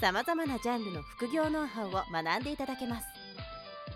さまざまなジャンルの副業ノウハウを学んでいただけます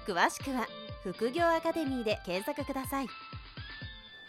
詳しくは副業アカデミーで検索ください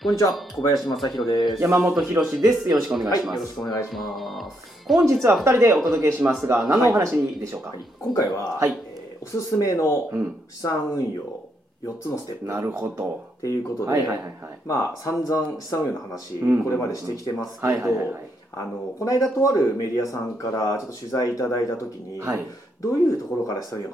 こんにちは、小林正弘です。山本博です。よろしくお願いしはい、よろます。しくお願いします。本日は二人でお届けしますが、何のお話でしょうか？はい今回は、はいえーおすすめのうん。資産運用4つのステップなるほど。っていうことで、はいはいはいはい。まあ散々資産運用の話、うんこれまでしてきてますけど。あのこの間とあるメディアさんからちょっと取材いただいた時に、はい。どういうところから資産運用を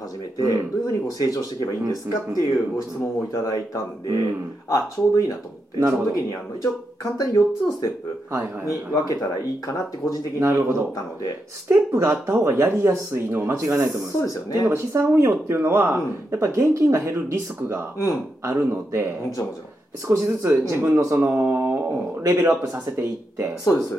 始めて、うんどういうふうにこう成長していけばいいんですかっていうご質問をいただいたんで、うんあちょうどいいなと思ってその時にあの一応簡単に4つのステップはいはいはいに分けたらいいかなって個人的に思ったので。ステップがあった方がやりやすいのは間違いないと思います。そうですよね。っていうのが資産運用っていうのは、うん。やっぱり現金が減るリスクがうんあるので、もちろんもちろん。少しずつ自分のその、レベルアップさせていって、そうですそう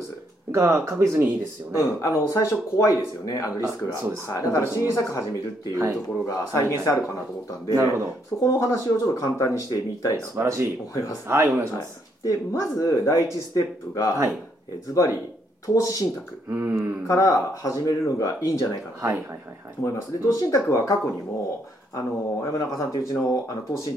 です、が確実にいいですよね。うん、あの最初怖いですよねあのリスクが。あそうです。はい、だから小さく始めるっていうところが再現性あるかなと思ったんで、なるほど。そこのお話をちょっと簡単にしてみたいな素晴らしい。と思います。はい、お願いします。でまず第一ステップが、はい。えズバリ投資信託うん。から始めるのがいいんじゃないかなとはいはいはいはい。思いますで投資信託は過去にもあの山中さんといううちのあの投資信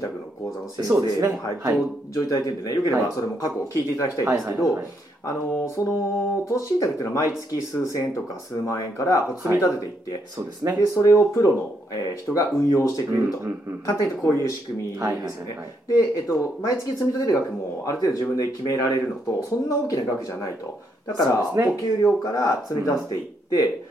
託の講座の先生そうですねもはいはい登場いただいてるんでねよけれはいばそれも過去聞いていただきたいんはいですけど、はいはいはい。あのその投資信託っていうのは毎月数千円とか数万円から積み立てていって、そうですね。でそれをプロの、えー人が運用してくれると、うんうんうん簡単に言うとこういう仕組みはいはいですよね、はいはいで、えっと、毎月積み立てる額もある程度自分で決められるのとそんな大きな額じゃないと。だから、ね。お給料から積み立てていって、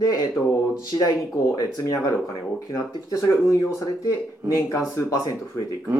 で、えっと、次第にこうえー積み上がるお金が大きくなってきてそれが運用されてうん。年間数パーセント増えていく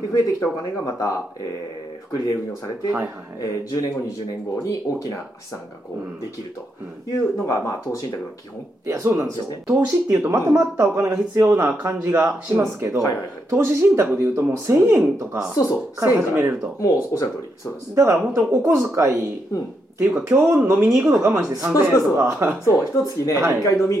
で増えてきたお金がまた、えー複利で運用されて、はいはいはい。えー10年後20年後に大きな資産がこう、うん。できるとうん。いうのが、まあ、投資信託の基本いや、そうなんですよ。ね投資っていうと、まとまったお金が必要な感じがしますけど、投資信託でいうともう1000円とかそうそう。から始めれると。もうおっしゃる通りそうです。だから本当お小遣いうんっていうか、今日飲みに行くの我慢して3000円とか、そう一月ね、一はい。回飲み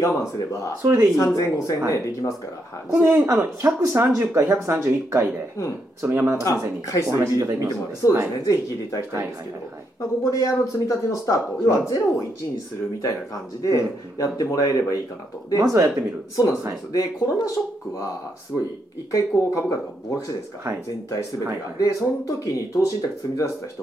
我慢すればそれでいいと。3000、5000ね、はい。できますから、はい、この辺、あの、130回、131回で、うん、その山中先生にお話しいただきますので。見てもらって。そうですね、はい。ぜひ聞いていただきたいんですけど、まあ、ここであの積み立てのスタート、要は0を1にするみたいな感じでやってもらえればいいかなと。でまずはやってみる。そうなんです、はい。でコロナショックはすごい一回こう株価とか暴落したじゃないですか、はい。全体すべてが、はいはいでその時に投資信託積み立てた人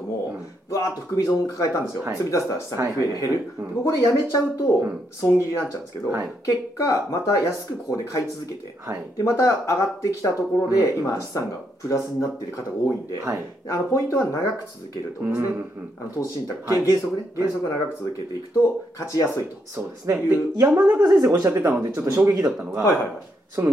も、バーッと含み損抱えたんですよ、はい積み立てた資産が増える、減る、ここでやめちゃうとうん。損切りになっちゃうんですけど、はい。結果また安くここで買い続けてはい。でまた上がってきたところで、うん今資産がプラスになっている方が多いんで、はい。あのポイントは長く続けると思うんですね、あの投資信託、はい。原則ね。原則長く続けていくと勝ちやすいと、そうですね。山中先生がおっしゃってたので、ちょっと衝撃だったのが、その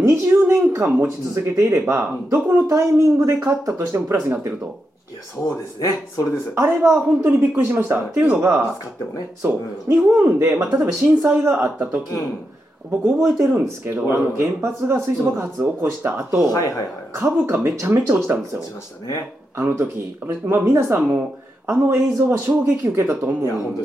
20年間持ち続けていれば、どこのタイミングで買ったとしてもプラスになってると。そうですね。それです。あれは本当にびっくりしました。っていうのいがつ、買ってもね。そう、うん。日本で、まあ、例えば震災があった時、うん。僕覚えてるんですけど、はいあの原発が水素爆発を起こした後、はいはいはい株価めちゃめちゃ落ちたんですよ。しましたね。あの時。まあ、皆さんも、あの映像は衝撃受けたと思うんで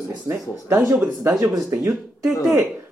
すね。大丈夫です、大丈夫ですって言ってて、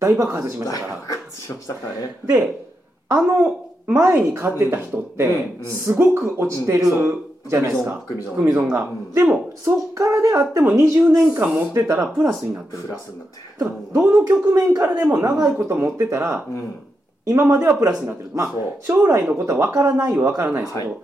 大爆発しましたから。爆発しましたからね。で、あの前に買ってた人っうんてう、ん。すごく落ちてるうんじゃないですか。含み損がうん。でも、そっからであっても20年間持ってたらプラスになってる。プラスになってるだから、どの局面からでも長いこと持ってたら、うん今まではプラスになってる。まあ、そ将来のことは分からないよ分からないですけど、はい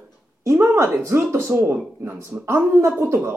今までずっとそうなんですもんあんなことが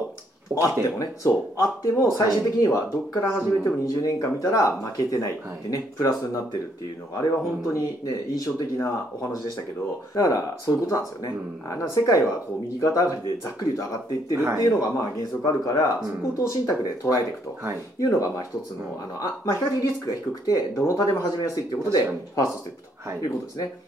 起きてうあっても。ねそう。あっても最終的にはどっから始めても20年間見たら負けてないってね、プラスになってるっていうのがあれは本当にね、印象的なお話でしたけどだからそういうことなんですよね、うん。あの世界はこう右肩上がりでざっくりと上がっていってるっていうのがまあ原則あるから、うん。そこを投資信託で捉えていくとはいいうのがまあ一つの,、うんあのあまあ、比較的リスクが低くてどの種でも始めやすいっていうことでファーストステップとはい。いうことですね。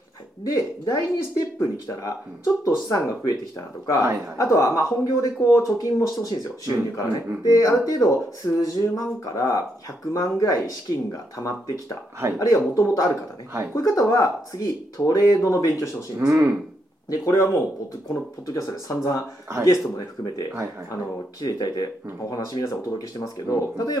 で第2ステップに来たらうん。ちょっと資産が増えてきたなとか、はいはい。あとはまあ本業でこう貯金もしてほしいんですよ収入からね、うんうんうん。である程度数十万から100万ぐらい資金が溜まってきた。はい。あるいはもともとある方ね、はい。こういう方は次トレードの勉強してほしいんですよ、うんでこれはもうポッドこのポッドキャストで散々はい。ゲストもね含めて、はいはい。あの来ていただいてうん。お話皆さんお届けしてますけど、うん。例え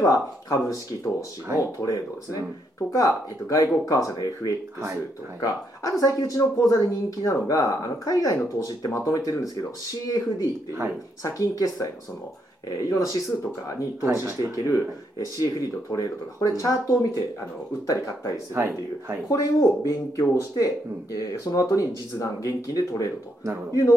ば株式投資のトレードですね、うん。とか、えっと、外国為替の FX とか、あと最近うちの講座で人気なのがあの海外の投資ってまとめてるんですけど CFD っていう、はい。先金決済のその、えーいろんな指数とかに投資していける、えー CFD とトレードとかこれチャートを見て、あの売ったり買ったりするっていう、はい。はい。これを勉強して、うん。えーその後に実弾現金でトレードというの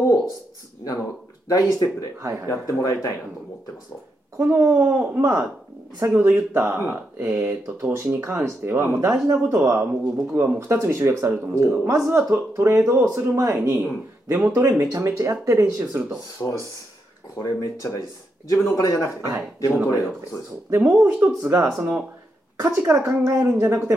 をすあの第2ステップでやってもらいたいなと思ってますと。このまあ先ほど言った、えー、と投資に関しては、うん。もう大事なことは僕僕はもう2つに集約されると思うんですけどまずはトトレードをする前に、うん。デモトレめちゃめちゃやって練習すると、そうです。これめっちゃ大事です自分のお金じゃなくてね、はい、デモトレードでそうですでもう一つがその勝ちから考えるんじゃなくて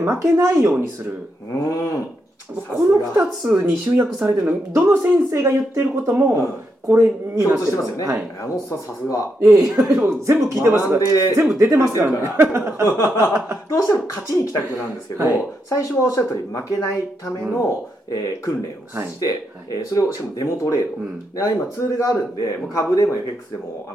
負けないようにする。うん。この2つに集約されてるのどの先生が言ってることもこれに共なしてますよね、はい。山本さんさすが。いやいやもう全部聞いてますから全部出てますからね。ら どうしても勝ちに行きたくなるんですけど、はい。最初はおっしゃる通り負けないための、えー訓練をして、はい。はい。えーそれをしかもデモトレード、うん。で今ツールがあるんで、うん。株でも FX でもあ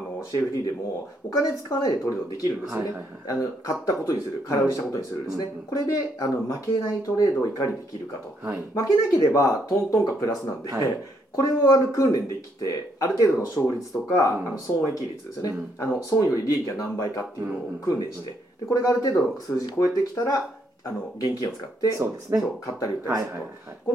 の CFD でもお金使わないでトレードできるんですよね、あの買ったことにする空売りしたことにするですね、うんうん。これであの負けないトレードをいかにできるかと。はい。負けなければトントンかプラスなんで、はいこれをあの訓練できてある程度の勝率とか、うん。あの損益率ですよね、うん。あの損より利益が何倍かっていうのを訓練して、でこれがある程度の数字超えてきたらあの現金を使ってそうですね。買ったり売ったはいりすると、はいはい。こ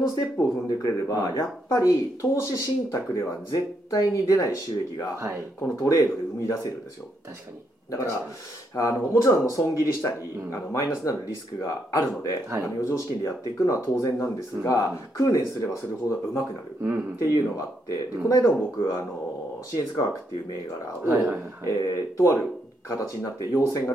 のステップを踏んでくれれば、うん。やっぱり投資信託では絶対に出ない収益が、はい。このトレードで生み出せるんですよ。確かにだからあのもちろん損切りしたり、うん。あのマイナスになるリスクがあるので、はい。あの余剰資金でやっていくのは当然なんですが、訓練すればするほどやっぱ上手くなるうんうんっていうのがあって、でうんこの間も僕あの新越科学っていう銘柄を、はいはいはいはい。えーとある形になって陽線が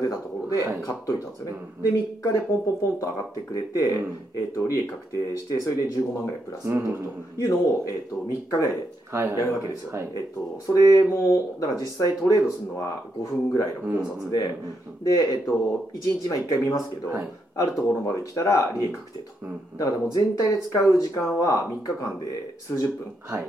出たところではい。買っといたんですよね、うんで3日でポンポンポンと上がってくれて、うん。えー、と利益確定してそれで15万ぐらいプラスを取るうんうんうんというのを、えー、と3日ぐらいではいはいやるわけですよ、はいえー、とそれもだから実際トレードするのは5分ぐらいの考察で、うんうんで、えっと、1日前1回見ますけど、うんはい。あるところまで来たら利益確定と、うんだからもう全体で使う時間は3日間で数十分。はい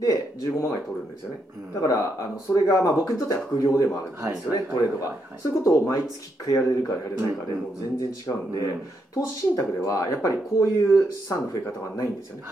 で15万ぐらい取るんですよね。うん。だからあのそれが、まあ、僕にとっては副業でもあるんですよね、はいトレードが、そういうことを毎月1回やれるかやれないかでうんもう全然違うんで、うん。投資信託ではやっぱりこういう資産の増え方はないんですよね。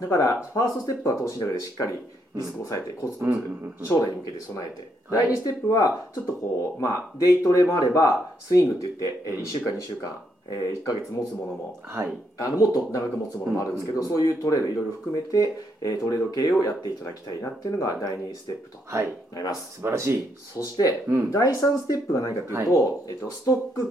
だからファーストステップは投資信託でしっかりリスクを抑えてコツコツ将来に向けて備えて、はい。第2ステップはちょっとこう、まあ、デイトレもあればスイングって言って、えーうん1週間2週間、え1ヶ月持つものもはい。あのもっと長く持つものもあるんですけど、そういうトレードいろいろ含めて、えートレード系をやっていただきたいなっていうのが第2ステップとはい。なります。素晴らしい。そして、うん。第3ステップが何かというと、えっと、ストック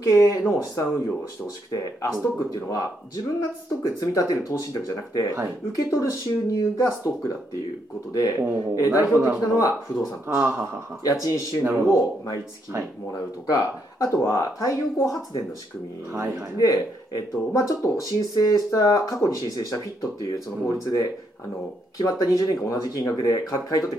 系の資産運用をしてほしくてあストックっていうのは自分がストックで積み立てる投資信託じゃなくて、はい。受け取る収入がストックだっていうことで、えー代表的なのるは不動産投資。家賃収入を毎月はい。もらうとか、あとは太陽光発電の仕組みで、はいはいえっとまあ、ちょっと申請した過去に申請したフィットっていうその法律で、あの決まった20年間同じ金額でか買い取って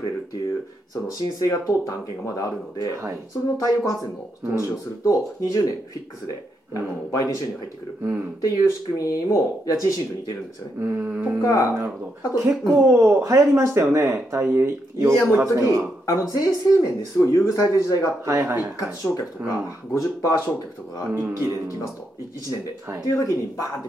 くれるっていうその申請が通った案件がまだあるので、はい。その太陽光発電の投資をすると20年フィックスであのうん売電収入が入ってくる。うん。っていう仕組みも家賃収入と似てるんですよね。うーん。とか結構流行りましたよね太陽いやもう一時発電はあの税制面ですごい優遇されてる時代があって、はいはいはい。はい一括償却とか、50%償却とかが一気に出てきますと、1年で、はい。っていう時にバーンって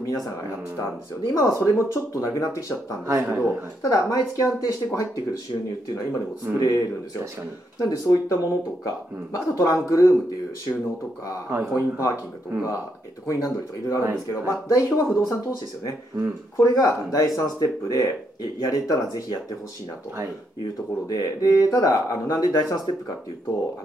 皆さんがやってたんですよ。で今はそれもちょっとなくなってきちゃったんですけど、はいはいはいはい。ただ毎月安定してこう入ってくる収入っていうのは今でも作れるんですよ、確かに。なんでそういったものとか、うん。まあ、あとトランクルームっていう収納とか、はい。はいコインパーキングとか、えっと、コインランドリーとかいろいろあるんですけど、はい。はいまあ、代表は不動産投資ですよね。うん。これが第3ステップでえやれたらぜひやってほしいなとはい。いうところで。でただあのなんで第3ステップかっていうとあ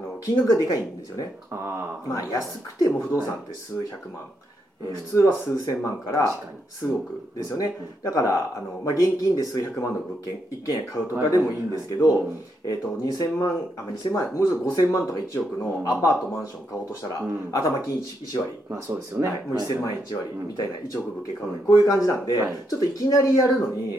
の金額がでかいんですよね。まあ安くても不動産って数百万、えー普通は数千万から数億ですよね、だからあの、まあ、現金で数百万の物件一軒家買うとかでもいいんですけど、えー、と2000万あまあ2000万もうちょっと5000万とか1億のアパートマンション買おうとしたら、うん。頭金 1, 1割。まあそうですよね、はい、もう1000万円1割うん。みたいな1億物件買うこういう感じなんで、はい。ちょっといきなりやるのに、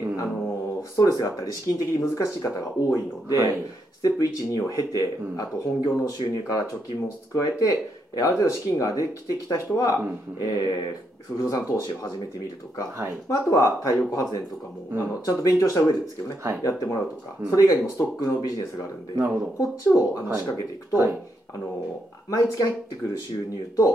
うん。あのストレスがあったり資金的に難しい方が多いので、はい。ステップ12を経て、うん。あと本業の収入から貯金も加えてえーある程度資金ができてきた人は、うんうん。えー不動産投資を始めてみるとか、はい。まあ、あとは太陽光発電とかも、うん。あのちゃんと勉強した上でですけどね、はい。やってもらうとか、うん。それ以外にもストックのビジネスがあるんでなるほど。こっちをあのはい。仕掛けていくと、はい。あの毎月入ってくる収入と、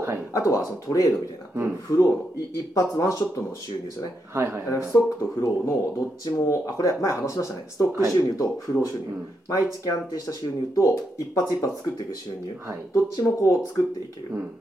はい。あとはそのトレードみたいな、うん。フローのい一発ワンショットの収入ですよね、はいはいはいストックとフローのどっちもあこれ前話しましたね。ストック収入とフロー収入、うん。毎月安定した収入と一発一発作っていく収入。はい。どっちもこう作っていける、うん。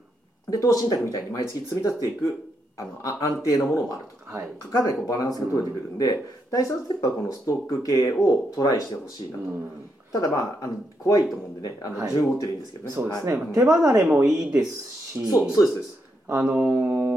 で投資信託みたいに毎月積み立てていくあのあ安定のものもあるとか。はい。かなりこうバランスが取れてくるんで、第3ステップはこのストック系をトライしてほしいなと、うん。ただまああの怖いと思うんでねあの、はい。順を追ってるいいんですけどね。そうですね、はい。まあ手離れもいいですしそうそうですです。あのー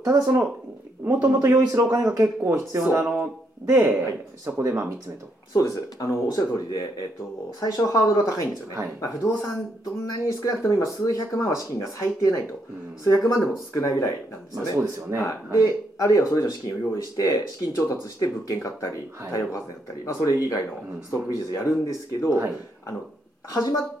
ただそのもともと用意するお金が結構必要なので、はい。そこでまあ3つ目と。そうです。あのおっしゃる通りで、えっと最初はハードルが高いんですよね、はい。まあ、不動産どんなに少なくとも今数百万は資金が最低ないと。うん。数百万でも少ないぐらいなんですまあよね、そうですよね、はい。はい。であるいはそれ以上資金を用意して資金調達して物件買ったりはい。太陽光発電だったり、まあ、それ以外のストックビジネスやるんですけど、はい。あの始まっ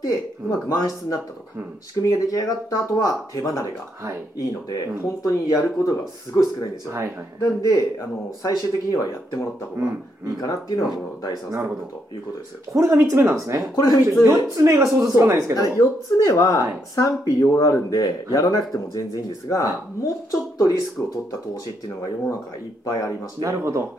てうまく満室になったとか、うん。仕組みが出来上がった後は手離れがはい。いいので、うん。本当にやることがすごい少ないんですよ、はいはいはい。なんであの最終的にはやってもらった方がうん。いいかなっていうのがこの第3ステなるほど。ップということです、これが3つ目なんですね。これが3つ4つ目が想像つかないんですけど。4つ目ははい。賛否両論あるんで、やらなくても全然いいんですが、はもうちょっとリスクを取った投資っていうのが世の中いっぱいありまして。なるほど、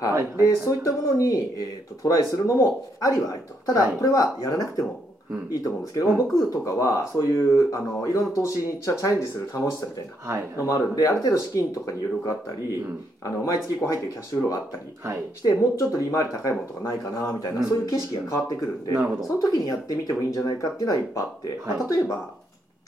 はい。でそういったものに、えー、とトライするのもありはありと。ただはい。これはやらなくてもうんいいと思うんですけど、うん。僕とかはそういうあのいろんな投資にチャチャレンジする楽しさみたいなはい。のもあるんである程度資金とかに余力があったり、うん。あの毎月こう入ってるキャッシュフローがあったりはい。してもうちょっと利回り高いものとかないかなみたいな、うん。そういう景色が変わってくるんで、その時にやってみてもいいんじゃないかっていうのはいっぱいあって、はい。まあ例えば、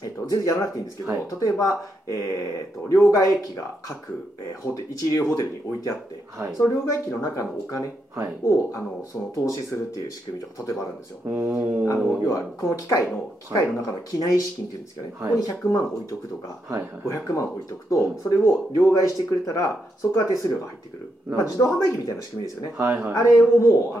えっと、全然やらなくていいんですけど、はい。例えば、えー、と両替機が各、えーホテル一流ホテルに置いてあってはい。その両替機の中のお金はい。をあのその投資するっていう仕組みとか例えばあるんですよ。あの要はこの機械の機械の中の機内資金っていうんですけどね、はい。ここに100万置いとくとかはいはい500万置いとくと、うん。それを両替してくれたらそこから手数料が入ってくる、まあ、自動販売機みたいな仕組みですよね、はいはいあれをもうあ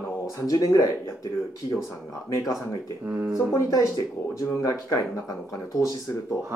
の30年ぐらいやってる企業さんがメーカーさんがいて、うん。そこに対してこう自分が機械の中のお金を投資すると、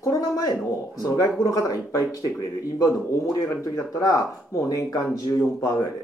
コロナ前のその外国の方がいっぱい来てくれるインバウンドも大盛り上がりの時だったらもう年間14%ぐらいで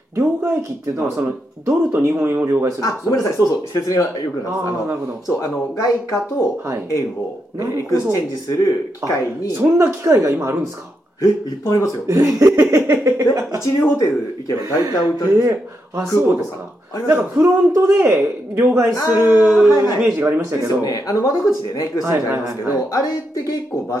両替機っていうのはそのドルと日本円を両替するあごめんなさいそうそう説明はよくなかったあですあなるほど。そうあの外貨とはい円をエクスチェンジする機械にそんな機械が今あるんですか？えいっぱいありますよ。え一流ホテル行けば大体置いてあるんですよえー、あそうですか。あれなんかフロントで両替するイメージがありましたけど、ですよね、あの窓口でねエクスチェンジありますけど、はいはいあれって結構場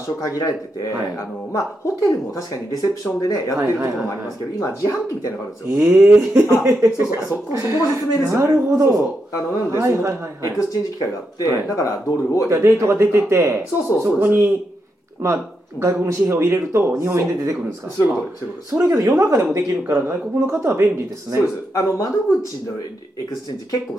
所限られてて、はい。あのまあ、ホテルも確かにレセプションでねやってるところもありますけど、今自販機みたいなのがあるんですよ。ええあそうそうそこそこの説明ですよ、ね、なるほど。そうそう。あのなんで、はいそのはいはい。はいエクスチェンジ機械があって、はい。だからドルをデートが出ててそうそうそうこに、まあ、外国の紙幣を入れると日本円で出てくるんですか？そう。いうことですそういうことそれけど夜中でもできるから外国の方は便利ですね。そうです。あの窓口のエクスチェンジ結構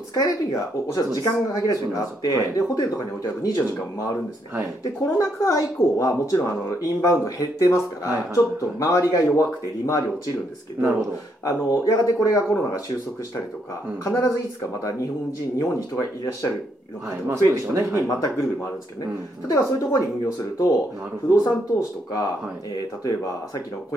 使えない時がおおっしゃる時間が限られてる時があってで、はい。ホテルとかに置いてあると24時間回るんですね、はい。でコロナ禍以降はもちろんあのインバウンド減ってますから、はい。ちょっと回りが弱くて利回り落ちるんですけどなるほど。あのやがてこれがコロナが収束したりとか、うん。必ずいつかまた日本人日本に人がいらっしゃるのがはいまあ増えてきた時にまたぐるぐる回るんですけどね、うん。例えばそういうところに運用すると不動産投資とか、はい。えー例えばさっきのコ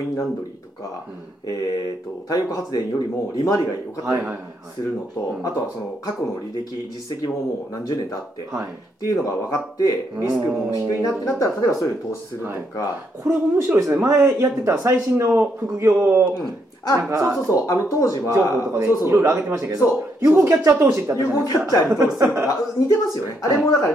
インランドリーとか、うん。えー、と太陽光発電よりも利回りが良かったりはいはいはいはい。するのと、うん。あとはその過去の履歴実績ももう何十年経って、はい。っていうのが分かってリスクも低いなってなったら例えばそういうのに投資するとか、これ面白いですね。前やってた最新の副業あそうそうそう。あの当時は情報とかで。いそうそうろいろ上げてましたけど。そう。UFO キャッチャー投資ってあったじゃない UFO キャッチャーに投資するとか。似てますよね、あれもだから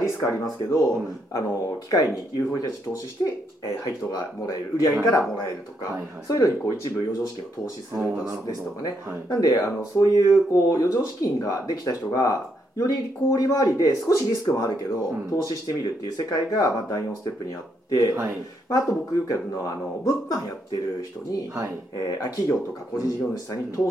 リスクありますけど、うんあの機械に UFO キャッチ投資して、えー配当がもらえる売り上げからもらえるとか、はいはい。はいそういうのにこう一部余剰資金を投資するですとかね。はい。なんであのそういうこう余剰資金ができた人がよりこう利回りで少しリスクもあるけど、うん。投資してみるっていう世界が、まあ、第4ステップにあって、て、はい。まあ、あと僕よくやるのはあの物販やってる人に、はい。えーあ企業とか個人事業主さんに投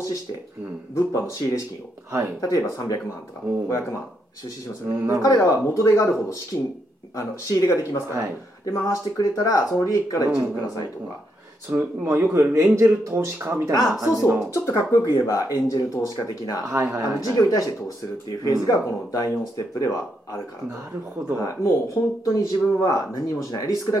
資して、うん。物販の仕入れ資金を。はい。例えば300万とかおー。500万出資しますよね、彼らは元手があるほど資金あの仕入れができますから、はい。で回してくれたらその利益から一部くださいとか、そのまあよく言われるエンジェル投資家みたいなあそう感じの。そうちょっとかっこよく言えばエンジェル投資家的な、はいはいはいはい。あの事業に対して投資するっていうフェーズがこの第4ステップではあるから。となるほど、はい。もう本当に自分は何もしない。リスクだ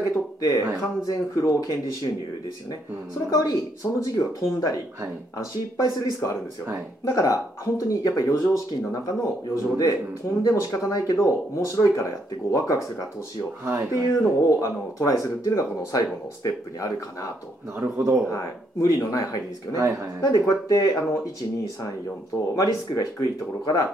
け取ってはい。完全不労権利収入ですよね、うん。その代わりその事業が飛んだりはい。あの失敗するリスクはあるんですよ、はい。だから本当にやっぱり余剰資金の中の余剰でうんうん飛んでも仕方ないけど面白いからやってこうワクワクするから投資を。はい。っていうのをあのトライするっていうのがこの最後のステップにあるかなと、なるほど、はい、無理のない範囲ですけどね、はいはいはい。なんでこうやってあの1234と、まあ、リスクが低いところから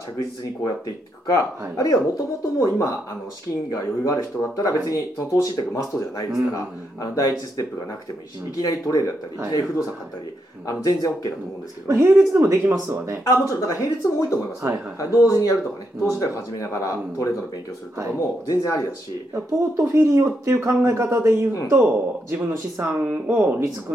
着実にこうやっていくか、はい。あるいはもともともう今あの資金が余裕がある人だったら別にその投資信託マストじゃないですから、あの第一ステップがなくてもいいし、うん。いきなりトレードやったり、い、きはいなり不動産買ったり、うんあの全然 OK だと思うんですけど、まあ、並列でもできますわね。あもちろんだから並列も多いと思います。よ、はいはい。はい。同時にやるとかねうん。投資信託始めながらうん。トレードの勉強するとかも全然ありだし、ポートフィリオっていう考え方で言うと、自分の資産をリスク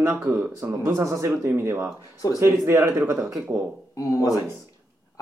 なくその分散させるという意味では、そうですね。並列でやられてる方が結構多いです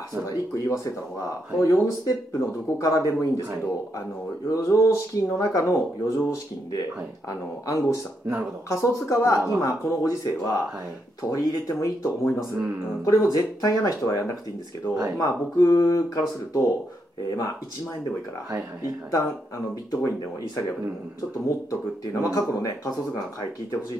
あそうだ1個言い忘れたのが、い。この4ステップのどこからでもいいんですけど、あの余剰資金の中の余剰資金で、はい。あの暗号資産。なるほど。仮想通貨は今このご時世ははい。取り入れてもいいと思います、うん。うん。これも絶対嫌な人はやらなくていいんですけど、はい。まあ僕からすると、えーまあ1万円でもいいから、はいはいはいはい。一旦あのビットコインでもイーサリアムでもうんちょっと持っとくっていうのは、うん。まあ、過去のね仮想通貨の回聞いてほしい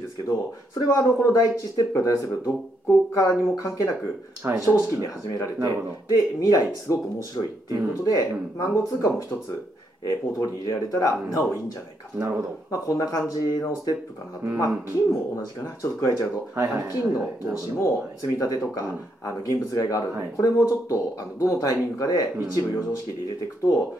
ですけどそれはあのこの第一ステップや第一ステップどこからにも関係なくはい。はい少資金で始められて、なるほど。で未来すごく面白いっていうことで、うんうん。マンゴー通貨も一つ、えーポートフォリオに入れられたら、うん。なおいいんじゃないかと、なるほど。まあ、こんな感じのステップかなと、うんまあ、金も同じかな。ちょっと加えちゃうと、はいはいはい金の投資も積み立てとか、うん。あの現物買いがある。はい。これもちょっとあのどのタイミングかでうん。一部余剰資金で入れていくと、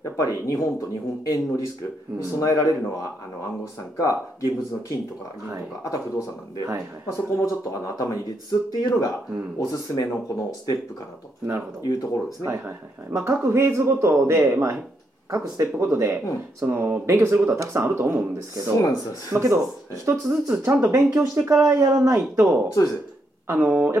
やっぱり日本と日本円のリスクに備えられるのは、あの暗号資産か現物の金とか銀とか、あとは不動産なんで、はいはい。まあ、そこもちょっとあの頭に入れつつっていうのがうん。おすすめのこのステップかなと。なるほど。いうところですね。はいはいはいはい。まあ、各フェーズごとで、まあ、各ステップごとで、うん。その勉強することはたくさんあると思うんですけどそうなんです。よ。まあ、けど一つずつちゃんと勉強してからやらないとそうです。あのや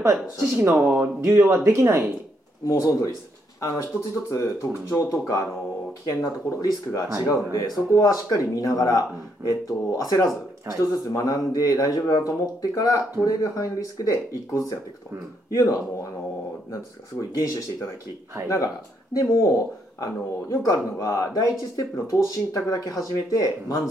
っぱり知識の流用はできない。もうその通りです。あの一つ一つ特徴とか、あの危険なところリスクが違うんで、はい。はいはいそこはしっかり見ながら、うん。えっと、焦らずい。一つずつ学んで大丈夫だと思ってから取れる範囲のリスクで一個ずつやっていくとうん。いうのはもうあのなんですかすごい厳守していただきはい。ながら、でもあのよくあるのが第一ステップの投資信託だけ始めて満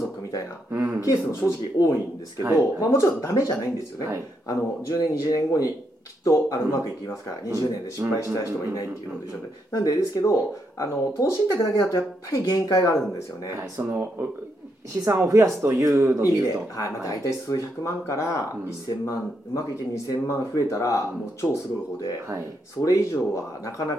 足みたいなうん。ケースも正直多いんですけど、まあ、もちろんダメじゃないんですよね、はい。あの10年20年後にきっとあのううんまくいきますから、20年で失敗した人がいないっていうのと一緒でなんでですけどあの投資信託だけだとやっぱり限界があるんですよね、はい、そのう資産を増やすというので意味で、言うとはい。まあ、大体数百万からうん。1000万、うまくいって2000万増えたら、うん。もう超すごい方で、はい。それ以上はなかな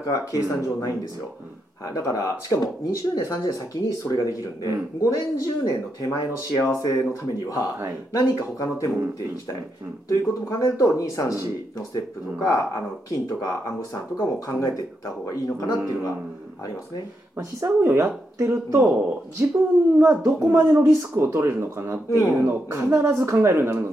か計算上ないんですよ、うんうんはい、だからしかも20年30年先にそれができるんで、うん。5年10年の手前の幸せのためには、はい。何か他の手も打っていきたい、うんうんということも考えると234のステップとか、あの金とか暗号資産とかも考えていった方がいいのかなっていうのがん。ありますね。まあ、資産運用やってると、自分はどこまでのリスクを取れるのかなっていうのを必ず考えるようになるの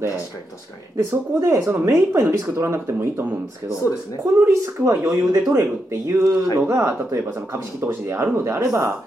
で,、確かに確かに。でそこでその目いっぱいのリスク取らなくてもいいと思うんですけどそうですね。このリスクは余裕で取れるっていうのが、例えばその株式投資であるのであれば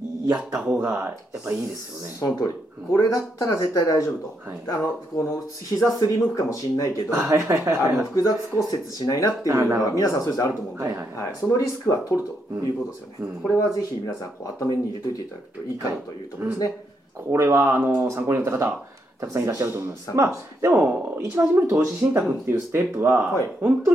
やった方がやっぱりいいですよね。その通り、うん。これだったら絶対大丈夫と、はい。あのこの膝すりむくかもしれないけど、はいはいはいはい。あの複雑骨折しないなっていうのは皆さんそういう人あると思うんで、はいはいはい。そのリスクは取るということですよね、うん。これはぜひ皆さんこう頭に入れといていただくといいかなというところですね、これはあの参考になった方たくさんいらっしゃると思います。まあでも一番初めに投資信託っていうステップははい。本当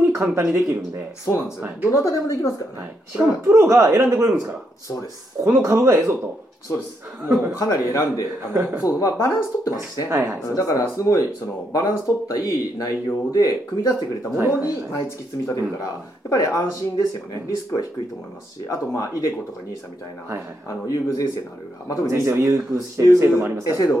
に簡単にできるんで、そうなんですよ、はい。どなたでもできますからね、はい、しかもプロが選んでくれるんですから。そうです。この株がええぞと。そうです。もうかなり選んで あのそう、まあ、バランス取ってますしね。はいはいだからすごいそのバランス取ったいい内容で組み立ててくれたものに毎月積み立てるから、やっぱり安心ですよね。リスクは低いと思いますしあとまあイデコとか NISA みたいな、はいはいあの優遇税制のあるが、まあ、特に先生を優遇している制度もありますから。制度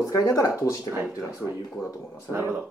を使いながら投資って書いていうのはすごい有効だと思います、なるほど。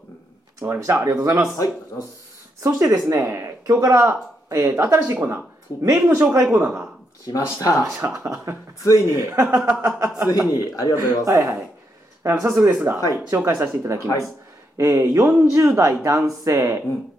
うん。わかりました。ありがとうございます。はいありがとうございます。そしてですね、今日から、えーと新しいコーナー、メールの紹介コーナーが来ました。ついに。ついに。ありがとうございます、はいはい。あの早速ですが、はい。紹介させていただきます、えー40代男性うん。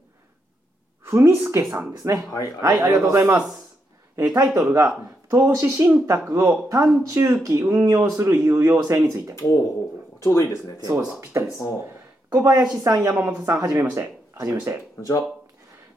ふみすけさんですね。はいはいありがとうございます、えータイトルが、投資信託を短中期運用する有用性について。おおおちょうどいいですねそうです。ぴったりです。お小林さん山本さんはじめまして。はじめまして。こんにちは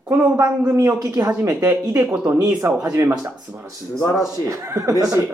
この番組を聞き始めてイデコとニーサを始めました。素晴らしい。素晴らしい。嬉しい。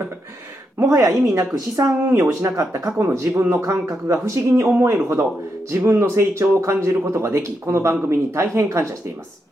もはや意味なく資産運用をしなかった過去の自分の感覚が不思議に思えるほど自分の成長を感じることができこの番組に大変感謝しています、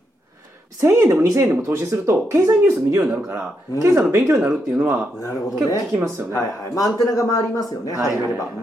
1000円でも2000円でも投資すると経済ニュース見るようになるから、うん。経済の勉強になるっていうのはなるほど結構聞ねきますよね、はいはい。まあアンテナが回りますよねはい始めれば。はい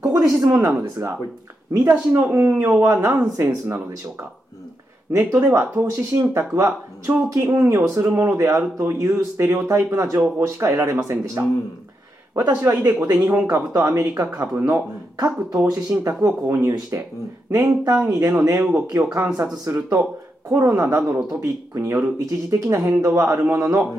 ここで質問なのですがはい。見出しの運用はナンセンスなのでしょうか？うんネットでは投資信託はうん。長期運用するものであるというステレオタイプな情報しか得られませんでした、うん。私はイデコで日本株とアメリカ株のうん。各投資信託を購入してうん。年単位での値動きを観察するとコロナなどのトピックによる一時的な変動はあるものの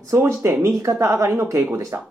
うん。総じて右肩上がりの傾向でした。ほ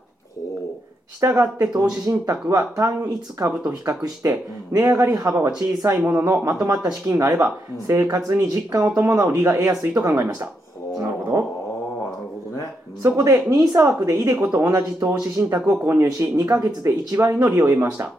したがって投資信託は単一株と比較してうん。値上がり幅は小さいもののまとまった資金があればうん。生活に実感を伴う利が得やすいと考えました。う。なるほど。なるほどね。うん。そこで NISA 枠でイデコと同じ投資信託を購入し2ヶ月で1割の利を得ました。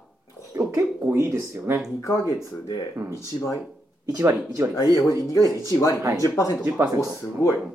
結構いいですよね。2ヶ月でうん。1倍？1割1割。あいいよ2ヶ月で1割はい。10%か。10%おすごい。うん。うん。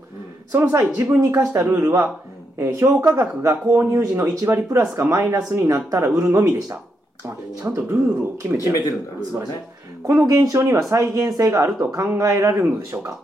その際自分に課したルールは、うんえー評価額が購入時の1割プラスかマイナスになったら売るのみでした。あちゃんとルールを決めて決めてるんだ。素晴らしい、ねこの現象には再現性があると考えられるのでしょうか？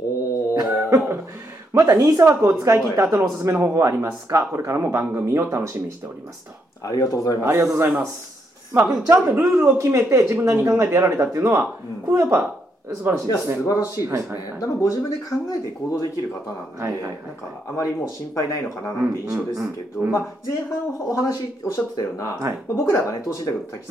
おー。また NISA 枠を使い切った後のおすすめの方法はありますか？これからも番組を楽しみにしておりますと。ありがとうございます。ありがとうございます。まあちゃんとルールを決めて自分なりに考えてやられたっていうのは、うん。これやっぱ素晴らしいですね。素晴らしいですね、でもご自分で考えて行動できる方なんで、なんかあまりもう心配ないのかななんて印象ですけど、うんうんうんまあ、前半おお話おっしゃってたような、はい。まあ僕らがね投資信託の先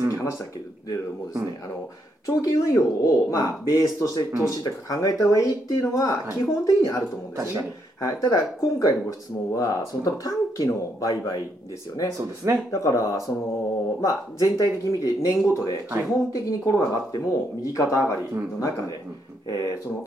々話したけれどもですね、あの長期運用を、まあ、ベースとして投資信託考えた方がいいっていうのははい。基本的にはあると思うんですね、にはい、ただ今回のご質問はその多分短期の売買ですよね。そうですね。だからその、まあ、全体的に見て年ごとで基はい。本的にコロナがあっても右肩上がりの中で、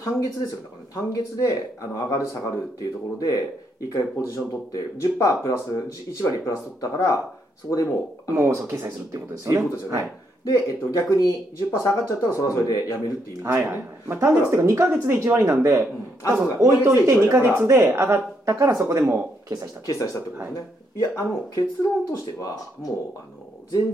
単月ですよだからね単月であの上がる下がるっていうところで一回ポジション取って10%プラス1割プラス取ったからそこでもうもうそう決済するっていうことですよね。いうことですよね。はいで、えっと、逆に10%下がっちゃったらそれはそれでやめるっていう意味ですはいはいよね、まあ、単月っていうか2ヶ月で1割なんで、うん。あそうだ置いといて2ヶ月でで上がったからそこでもう決済した。決済したってことですね、い、やあの結論としてはもうあの全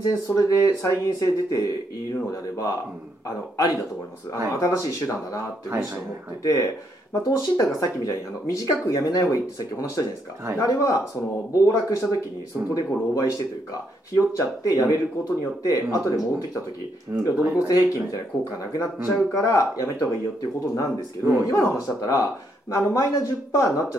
然それで再現性出ているのであれば、あのありだと思います。あの、は新しい手段だなっていうふうに思はいはいってて、まあ、投資信託がさっきみたいにあの短くやめない方がいいってさっきお話ししたじゃないですか、はい。であれはその暴落した時にそこでこう狼狽してというか、ひよっちゃってやめることによって、うん。後で戻ってきた時、うん。いやドルコス平均みたいな効果がなくなっちゃうからやめた方がいいよっていうことなんですけど、うん。今の話だったらあのマイナ10%になっちゃ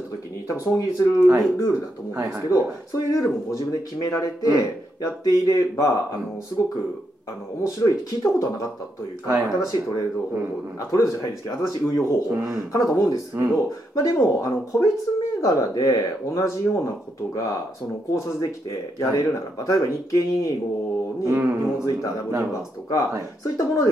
った時に多分損切りするル,、ールだと思うんですけど、そういうルールもご自分で決められうん。てやっていれば、あのすごくあの面白い聞いたことはなかったというか、はいはいはい。新しいトレード方法、うんうん。あトレードじゃないですけど新しい運用方法。うん。かなと思うんですけど、まあ、でもあの個別銘柄で同じようなことがその考察できてやれるならば、例えば日経225に日うん。本ツイッターダブルインバースとか、はい。そういったもので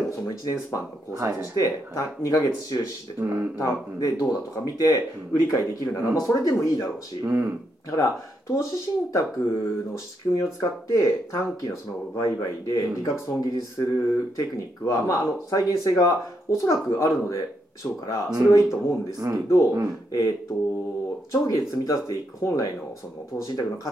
もその1年スパンの考察して、はいはいた2ヶ月収支でとか、うんたうんでどうだとか見てうん。売り買いできるなら、うん。まあ、それでもいいだろうし、うんだから投資信託の仕組みを使って短期のその売買でうん。利確損切りするテクニックは、うん。まあ、あの再現性がおそらくあるのでしょうからそれはいいと思うんですけど、うん。えー、と長期で積み立てていく本来のその投資信託の価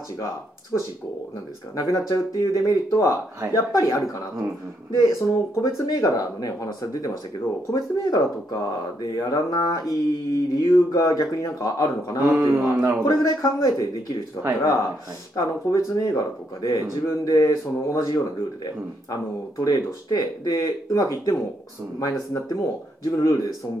値が少しこうなんですかなくなっちゃうっていうデメリットははい。やっぱりあるかなと。うんでその個別銘柄のねお話さ出てましたけど個別銘柄とかでやらない理由が逆になんかあるのかなっていうのはこれぐらい考えてできる人だったら、あの個別銘柄とかでうん。自分でその同じようなルールで、うん。あのトレードしてでうまくいってもうん。マイナスになっても自分のルールで損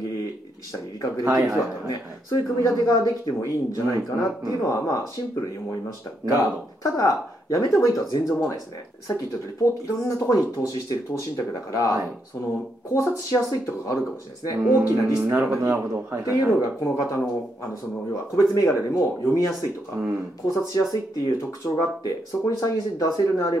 切りしたり理覚できる人だったらねはいはいはいはい。そういう組み立てができてもいいんじゃないかなっていうのはまあシンプルに思いましたがただやめてもいいとは全然思わないですね。さっき言った通りいろんなところに投資している投資信託だから、はい。その考察しやすいとかがあるかもしれないですね。うん。大きなリスクなるほどなるっほど、はいていうのがこの方のあのその要は個別銘柄でも読みやすいとか、うん。考察しやすいっていう特徴があってそこに再現性出せるのであれ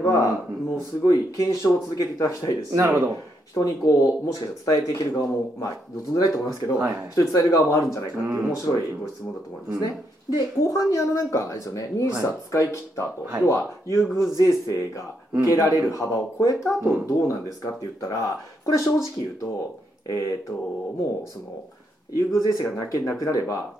ば、うんうん。もうすごい検証を続けていただきたいですし。なるほど人にこうもしかしたら伝えていける側もまあ望んでないと思いますけど、はいはい。人に伝える側もあるんじゃないかっていううん。面白いご質問だと思いますね、で後半にあのなんかあれですよね NISA 使い切った後、はい。要は優遇税制が受けられる幅を超えた後うん。どうなんですかって言ったらこれ正直言うと,、えー、ともうその優遇税制がなけなくなれば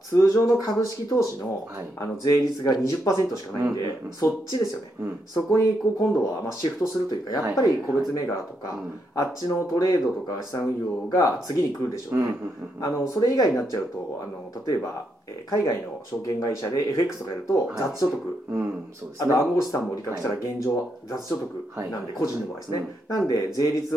通常の株式投資のはい。あの税率が20%しかないんで、そっちですよね。うん。そこにこう今度はまあシフトするというかやっぱり個別銘柄とか、うん。あっちのトレードとか資産運用が次に来るでしょうね、あのそれ以外になっちゃうとあの例えば、えー海外の証券会社で FX とかやるとはい。雑所得、うんそうですね。あと暗号資産も利確したら現状雑所得なんで、個人の場合ですね、なんで税率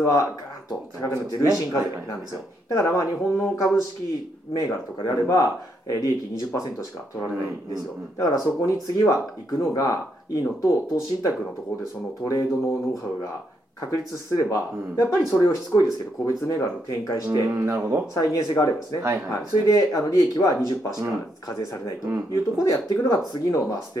はガーンと高くなって累進課税なんですよ、だからまあ日本の株式銘柄とかであれば、えー利益20%しか取られないんですよ、うんうんうんだからそこに次は行くのがいいのと投資信託のところでそのトレードのノウハウが確立すれば、うん。やっぱりそれをしつこいですけど個別銘柄の展開して、うんなるほど。再現性があればですね、はいはい。それであの利益は20%しうん。か課税されないとうん。いうところでやっていくのが次のまあステ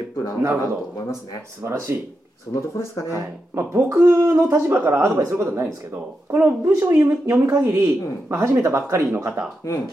ップなのかなと思いますね。素晴らしい。そんなところですかね、はい。まあ、僕の立場からアドバイスすることはないんですけど、この文章を読み読み限り、うん。まあ、始めたばっかりの方うん。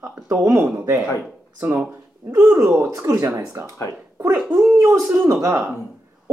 あと思うので、はい。そのルールを作るじゃないですか。はい、これ運用するのが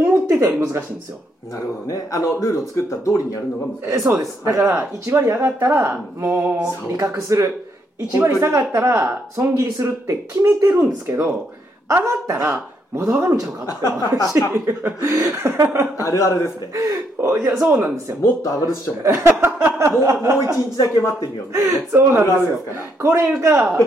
思ってたより難しいんですよ、なるほどね。あのルールを作った通りにやるのが難しい。えそうです。だから1割上がったらもう利確する。1割下がったら損切りするって決めてるんですけど上がったらまだ上がるんちゃうか？って思うし。あるあるですね。いやそうなんですよ。もっと上がるっしょ。もうもう一日だけ待ってみようみたいなね。そうなんですよ。これが、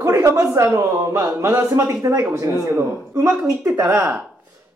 これがまずあの、まあ、まだ迫ってきてないかもしれないですけど、うまくいってたら、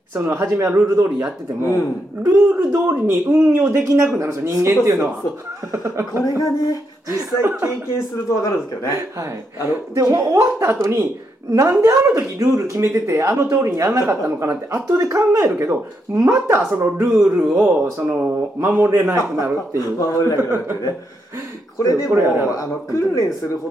その、初めはルール通りやってても、うんルール通りに運用できなくなるんですよ、人間っていうのは。これがね実際経験すると分かるんですけどねはい。あので、お終わった後に、なんであの時ルール決めてて、あの通りにやらなかったのかなって、後で考えるけど、またそのルールを、その、守れなくなるっていう。守れなくなってね。これでもあの訓練するほ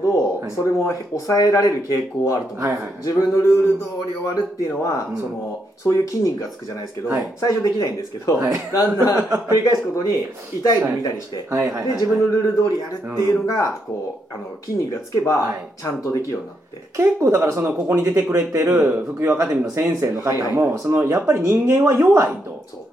どはい。それも抑えられる傾向はあると思う自分のルール通り終わるっていうのは、うん。そのそういう筋肉がつくじゃないですけど、はい。最初できないんですけど、はい。だんだん繰り返すことに痛いの見たりして、で自分のルール通りやるっていうのが、こうあの筋肉がつけば、はい。ちゃんとできるようになって結構だからそのここに出てくれてる副業アカデミーの先生の方もそのやっぱり人間は弱いと。そ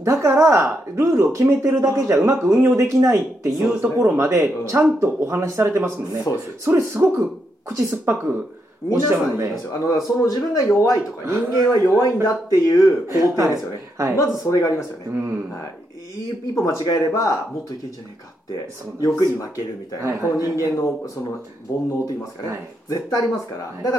だからルールを決めてるだけじゃうまく運用できないっていうところまでうん。ちゃんとお話しされてますもんね。それすごく口酸っぱくおっ皆さしゃるのであのその自分が弱いとか人間は弱いんだっていう肯定ですよね、はい。はい。まずそれがありますよね、うん。はい、い一歩間違えればもっといけんじゃねえかって欲に負けるみたいな、はいはいはいこの人間のその煩悩といいますかね、はい。絶対ありますから、はい。だか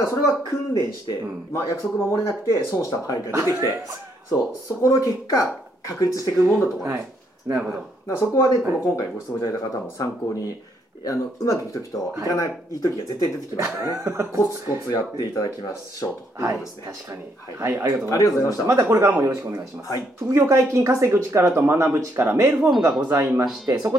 らそれは訓練して、うん。まあ、約束守れなくて損した場合が出てきて そう。そこの結果確立していくもんだと思います、はい。なるほど。そこはね、このはい今回ご質問いただいた方も参考にあのうまくいく時といかない時が絶対出てきますからね、コツコツやっていただきましょうというはいことですね、確かに。はい。はい、ありがとうございました。またこれからもよろしくお願いします、はい。副業解禁稼ぐ力と学ぶ力メールフォームがございましてそこ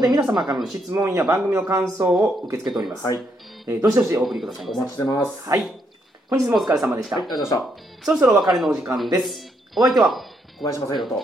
で皆様からの質問や番組の感想を受け付けております、はい、えーどしどしお送りくださいお待ちしてます。はい。本日もお疲れ様でした、はい、ありがとうございましそろそろお別れのお時間です。お相手はた小林正宏と。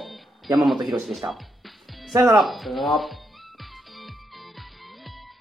山本博史でした。さよなら。さよなら